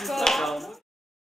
Então...